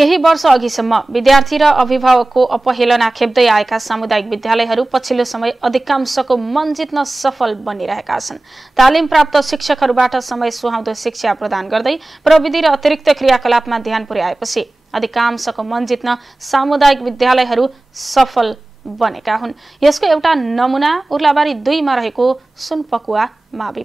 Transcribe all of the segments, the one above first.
केही वर्ष अघिसम्म विद्यार्थी र अभिभावकको अपहेलना खेप्दै आएका सामुदायिक विद्यालयहरू पछिल्लो समय अधिकांशको मन जित्न सफल बनिरहेका छन्। तालिम प्राप्त शिक्षकहरूबाट समय सुहाउँदो शिक्षा प्रदान गर्दै प्रविधि र अतिरिक्त क्रियाकलापमा ध्यान पुर्याएपछि अधिकांशको मन जित्न सामुदायिक विद्यालयहरू सफल बनेका हुन्। यसको एउटा नमुना उर्लाबारी दुईमा रहेको सुनपकुवा मावि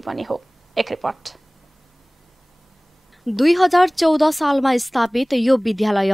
पनि हो। एक रिपोर्ट। दुई हजार चौध सालमा स्थापित यो विद्यालय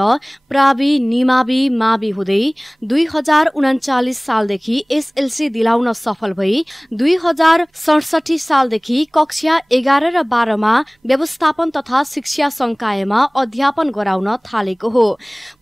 प्रावि निमावि मावि हुँदै दुई हजार उन्चालिस सालदेखि एसएलसी दिलाउन सफल भई दुई हजार सडसठी सालदेखि कक्षा एघार र बाह्रमा व्यवस्थापन तथा शिक्षा संकायमा अध्यापन गराउन थालेको हो।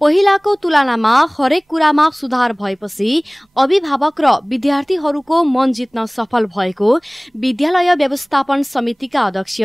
पहिलाको तुलनामा हरेक कुरामा सुधार भएपछि अभिभावक र विद्यार्थीहरूको मन जित्न सफल भएको विद्यालय व्यवस्थापन समितिका अध्यक्ष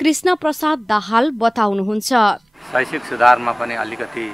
कृष्ण प्रसाद दाहाल बताउनुहुन्छ। शैक्षिक सुधारमा पनि अलिकति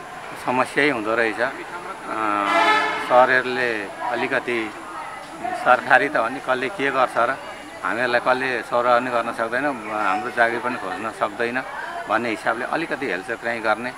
समस्यै हुँदो रहेछ। सरहरूले अलिकति सरकारी त हो नि कसले के गर्छ र हामीहरूलाई कसले सौराह पनि गर्न सक्दैन हाम्रो जागिर पनि खोज्न सक्दैन भन्ने हिसाबले अलिकति हेलचक्राइ गर्ने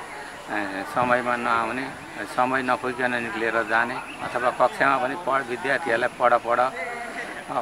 समयमा नआउने समय नपुगिकन निक्लिएर जाने अथवा कक्षामा पनि पढ विद्यार्थीहरूलाई पढ पढ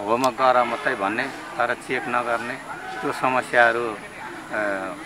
होमवर्क गर मात्रै भन्ने तर चेक नगर्ने त्यो समस्याहरू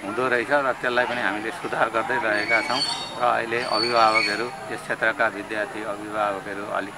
हुँदो रहेछ र त्यसलाई पनि हामीले सुधार गर्दै रहेका छौँ र अहिले अभिभावकहरू यस क्षेत्रका विद्यार्थी अभिभावकहरू अलिक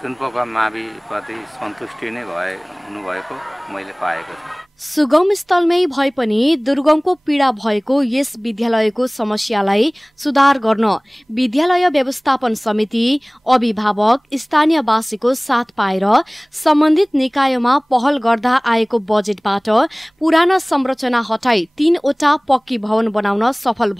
सुनपोका माविप्रति सन्तुष्टि नै भए हुनुभएको मैले पाएको छु। सुगम स्थलमै भए पनि दुर्गमको पीडा भएको यस विद्यालयको समस्यालाई सुधार गर्न विद्यालय व्यवस्थापन समिति अभिभावक स्थानीयवासीको साथ पाएर सम्बन्धित निकायमा पहल गर्दा आएको बजेटबाट पुराना संरचना हटाई तीनवटा पक्की भवन बनाउन सफल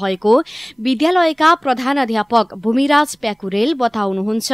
भएको विद्यालयका प्रधानाध्यापक भूमिराज प्याकुरेल बताउनुहुन्छ।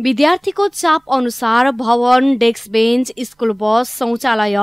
विद्यार्थीको चाप अनुसार भवन डेस्क बेन्च स्कुल बस शौचालय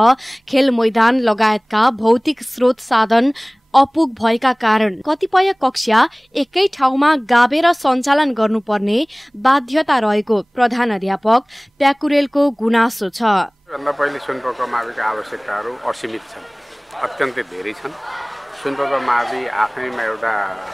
खेल मैदान लगायतका भौतिक स्रोत साधन अपुग भएका कारण कतिपय कक्षा एकै ठाउँमा गाबेर सञ्चालन गर्नुपर्ने बाध्यता रहेको प्रधान अध्यापक प्याकुरेलको गुनासो छ। पहिले सुनपोको माविका आवश्यकताहरू असीमित छन् अत्यन्तै धेरै छन्। सुनपोको मावि आफैमा एउटा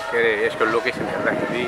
के अरे यसको लोकेसन हेर्दाखेरि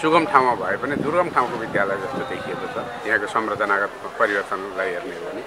सुगम ठाउँमा भए पनि दुर्गम ठाउँको विद्यालय जस्तो देखिएको छ। यहाँको संरचनागत परिवर्तनलाई हेर्ने हो भने।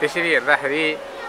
त्यसरी हेर्दाखेरि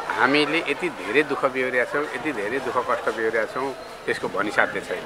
हामीले यति धेरै दुःख बिहोरेका छौँ यति धेरै दुःख कष्ट बिहोरेका छौँ त्यसको भनिसाध्य छैन।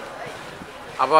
अब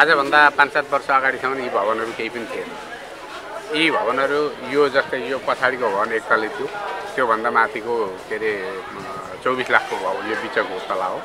आजभन्दा पाँच सात वर्ष अगाडिसम्म यी भवनहरू केही पनि थिएन। यी भवनहरू यो जस्तै यो पछाडिको भवन एकतले थियो। त्योभन्दा माथिको के अरे चौबिस लाखको भवन यो बिचको तला हो।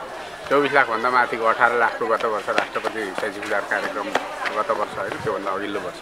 चौबिस लाखभन्दा माथिको अठार लाखको गत वर्ष राष्ट्रपति शैक्षिक कार्यक्रम गत वर्ष होइन त्योभन्दा अघिल्लो वर्ष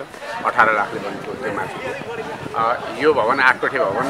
अठार लाखले बनेको त्यो माथिको। यो भवन आठकोठे भवन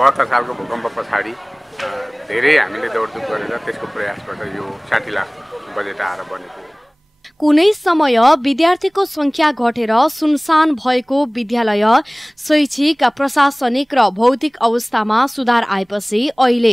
बहत्तर सालको भूकम्प पछाडि धेरै हामीले दौडधुप गरेर त्यसको प्रयासबाट यो साठी लाख बजेट आएर बनेको कुनै समय विद्यार्थीको संख्या घटेर सुनसान भएको विद्यालय शैक्षिक प्रशासनिक र भौतिक अवस्थामा सुधार आएपछि अहिले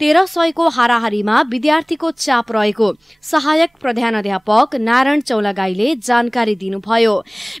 तेह्र सयको हाराहारीमा विद्यार्थीको चाप रहेको सहायक प्रधानाध्यापक नारायण चौलागाईले जानकारी दिनुभयो।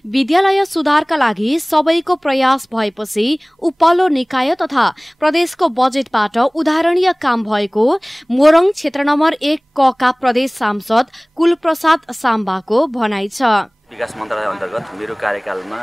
विद्यालय सुधारका लागि सबैको प्रयास भएपछि उपल्लो निकाय तथा प्रदेशको बजेटबाट उदाहरणीय काम भएको मोरङ क्षेत्र नम्बर एक कका प्रदेश सांसद कुलप्रसाद साम्बाको भनाइ छ। विकास मन्त्रालय अन्तर्गत मेरो कार्यकालमा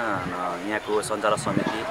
यहाँको सञ्चालक समिति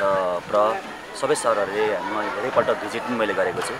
र प्र सबै सरहरूले धेरैपल्ट भिजिट पनि मैले गरेको छु।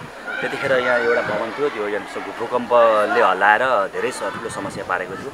त्यतिखेर यहाँ एउटा भवन थियो त्यो भूकम्पले हल्लाएर धेरै ठुलो समस्या पारेको थियो।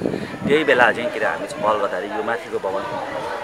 त्यही बेला चाहिँ के अरे हामी पहल गर्दाखेरि यो माथिको भवन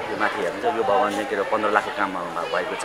यो माथि हेर्नुहुन्छ यो भवन चाहिँ के अरे पन्ध्र लाखको काम भएको छ।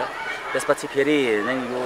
त्यसपछि फेरि नै यो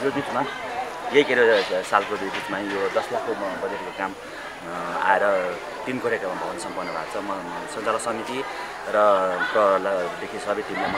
यो बिचमा यही के अरे सालको बिचमा यो दस लाखको बजेटको काम आएर तिन कोठेको भवन सम्पन्न भएको छ। म सञ्चालक समिति र प्रदेखि सबै टिमलाई म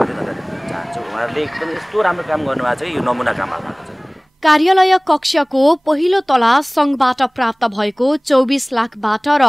आवेदन चाहन्छु उहाँहरूले एकदम यस्तो राम्रो काम गर्नुभएको छ यो नमुना काम भएको छ। कार्यालय कक्षको पहिलो तला संघबाट प्राप्त भएको चौबिस लाखबाट र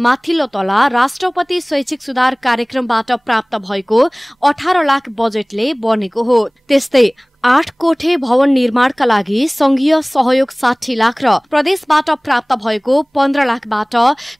माथिल्लो तला राष्ट्रपति शैक्षिक सुधार कार्यक्रमबाट प्राप्त भएको अठार लाख बजेटले बनेको हो। त्यस्तै आठ कोठे भवन निर्माणका लागि संघीय सहयोग साठी लाख र प्रदेशबाट प्राप्त भएको पन्ध्र लाखबाट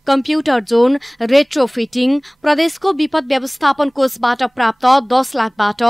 कम्प्युटर जोन रेट्रो फिटिङ प्रदेशको विपद व्यवस्थापन कोषबाट प्राप्त दस लाखबाट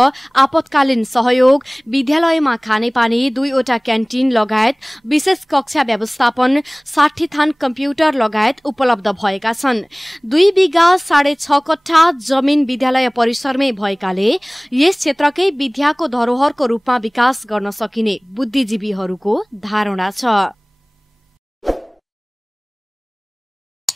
आपतकालीन सहयोग विद्यालयमा खानेपानी दुईवटा क्यान्टिन लगायत विशेष कक्षा व्यवस्थापन साठी थान कम्प्युटर लगायत उपलब्ध भएका छन्। दुई बिघा साढे छ कट्ठा जमिन विद्यालय परिसरमै भएकाले यस क्षेत्रकै विद्याको धरोहरको रूपमा विकास गर्न सकिने बुद्धिजीवीहरूको धारणा छ।